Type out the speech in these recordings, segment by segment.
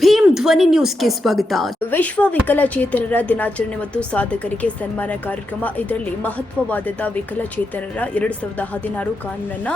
ಭೀಮ್ ಧ್ವನಿ ನ್ಯೂಸ್ಗೆ ಸ್ವಾಗತ. ವಿಶ್ವ ವಿಕಲಚೇತನರ ದಿನಾಚರಣೆ ಮತ್ತು ಸಾಧಕರಿಗೆ ಸನ್ಮಾನ ಕಾರ್ಯಕ್ರಮ. ಇದರಲ್ಲಿ ಮಹತ್ವವಾದ ವಿಕಲಚೇತನರ ಎರಡು ಸಾವಿರದ ಹದಿನಾರು ಕಾನೂನನ್ನು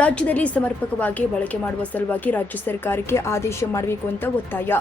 ರಾಜ್ಯದಲ್ಲಿ ಸಮರ್ಪಕವಾಗಿ ಬಳಕೆ ಮಾಡುವ ಸಲುವಾಗಿ ರಾಜ್ಯ ಸರ್ಕಾರಕ್ಕೆ ಆದೇಶ ಮಾಡಬೇಕು ಅಂತ ಒತ್ತಾಯ.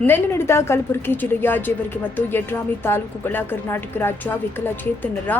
ನಿನ್ನೆ ನಡೆದ ಕಲಬುರಗಿ ಜಿಲ್ಲೆಯ ಜೇವರ್ಗಿ ಮತ್ತು ಯಡ್ರಾಮಿ ತಾಲೂಕುಗಳ ಕರ್ನಾಟಕ ರಾಜ್ಯ ವಿಕಲಚೇತನರ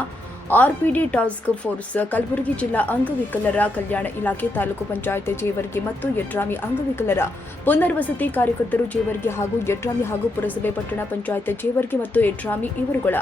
ಆರ್ಪಿಡಿ ಟಾಸ್ಕ್ ಫೋರ್ಸ್ ಕಲಬುರಗಿ ಜಿಲ್ಲಾ ಅಂಗವಿಕಲರ ಕಲ್ಯಾಣ ಇಲಾಖೆ ತಾಲೂಕು ಪಂಚಾಯತ್ ಜೇವರ್ಗಿ ಮತ್ತು ಯಟ್ರಾಮಿ ಅಂಗವಿಕಲರ ಪುನರ್ವಸತಿ ಕಾರ್ಯಕರ್ತರು ಜೇವರ್ಗಿ ಹಾಗೂ ಯಟ್ರಾಮಿ ಹಾಗೂ ಪುರಸಭೆ ಪಟ್ಟಣ ಪಂಚಾಯತ್ ಜೇವರ್ಗಿ ಮತ್ತು ಯಟ್ರಾಮಿ ಇವರುಗಳ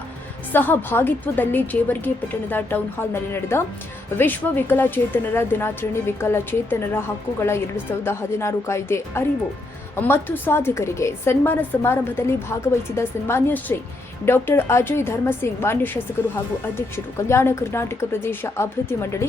ಸಹಭಾಗಿತ್ವದಲ್ಲಿ ಜೇವರ್ಗಿ ಪಟ್ಟಣದ ಟೌನ್ ಹಾಲ್ನಲ್ಲಿ ನಡೆದ ವಿಶ್ವ ವಿಕಲಚೇತನರ ದಿನಾಚರಣೆ ವಿಕಲಚೇತನರ ಹಕ್ಕುಗಳ ಎರಡು ಸಾವಿರದ ಹದಿನಾರು ಕಾಯ್ದೆ ಅರಿವು. ಮತ್ತು ಸಾಧಕರಿಗೆ ಸನ್ಮಾನ ಸಮಾರಂಭದಲ್ಲಿ ಭಾಗವಹಿಸಿದ ಸನ್ಮಾನ್ಯ ಶ್ರೀ ಡಾಕ್ಟರ್ ಅಜಯ್ ಧರ್ಮಸಿಂಗ್, ಮಾನ್ಯ ಶಾಸಕರು ಹಾಗೂ ಅಧ್ಯಕ್ಷರು ಕಲ್ಯಾಣ ಕರ್ನಾಟಕ ಪ್ರದೇಶ ಅಭಿವೃದ್ಧಿ ಮಂಡಳಿ,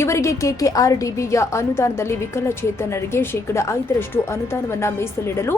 ಇವರಿಗೆ ಕೆಕೆಆರ್ಡಿಬಿಯ ಅನುದಾನದಲ್ಲಿ ವಿಕಲಚೇತನರಿಗೆ ಶೇಕಡಾ ಐದರಷ್ಟು ಅನುದಾನವನ್ನ ಮೀಸಲಿಡಲು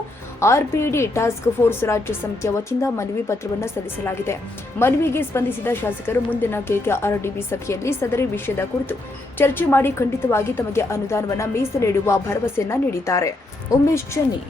ಆರ್ಪಿಡಿ ಟಾಸ್ಕ್ ಫೋರ್ಸ್ ರಾಜ್ಯ ಸಮಿತಿಯ ವತಿಯಿಂದ ಮನವಿ ಪತ್ರವನ್ನು ಸಲ್ಲಿಸಲಾಗಿದೆ. ಮನವಿಗೆ ಸ್ಪಂದಿಸಿದ ಶಾಸಕರು ಮುಂದಿನ ಕೆಕೆಆರ್ಡಿಬಿ ಸಭೆಯಲ್ಲಿ ಸದರಿ ವಿಷಯದ ಕುರಿತು ಚರ್ಚೆ ಮಾಡಿ ಖಂಡಿತವಾಗಿ ತಮಗೆ ಅನುದಾನವನ್ನು ಮೀಸಲಿಡುವ ಭರವಸೆಯನ್ನ ನೀಡಿದ್ದಾರೆ. ಉಮೇಶ್ ಚೆನ್ನಿ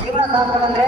ಜೀವನ ಸಾಗಿಸಬೇಕಂದ್ರೆ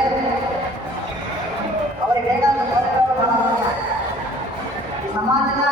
ಅವರಿಗೆ ಬೇಕಾದ ಸಮಾಜದ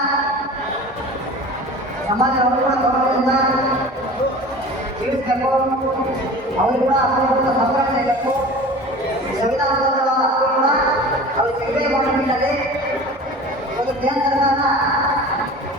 ಸಮಾಜ ಅವರು ಕೂಡ ಗೌರವದಿಂದ ಜೀವಿಸಬೇಕು, ಅವ್ರಿಗೆ ಕೂಡ ಹಕ್ಕು ಕೂಡ ಮಾಡಿಬಿಟ್ಟದೆ ಒಂದು ಕೇಂದ್ರ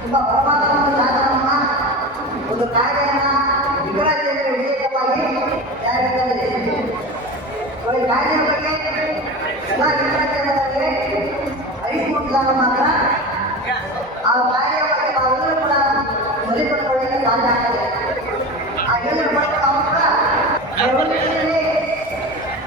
ತುಂಬ ಹೊರಮಾದ ಒಂದು ಶಾಸನವನ್ನು ಕಾಯ್ದೆಯನ್ನು ಎಲ್ಲ ವಿದ್ಯಾರ್ಥಿಗಳಿಗೆ ಮಾತ್ರ. ಆ ಕಾರ್ಯವಾಗಿ ನಾವೆಲ್ಲರೂ ಕೂಡ ಸರಿಪಡಿಸಿಕೊಳ್ಳಿ ಸಾಧ್ಯ ಆಗ್ತದೆ. ಆ ಎಲ್ಲರೂ ಕೂಡ ನಾವು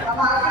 ತಮ್ಮ ಅರ್ಥ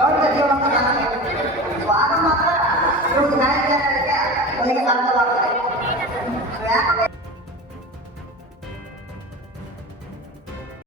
ಅವ್ರ ಜೀವನವನ್ನು ಸಾಗಿಸಬೇಕು ಆಗ ಮಾತ್ರ ಇವರು ನ್ಯಾಯಾಲಯಗಳಿಗೆ ಅವರಿಗೆ ಸಾಧ್ಯವಾಗ್ತದೆ.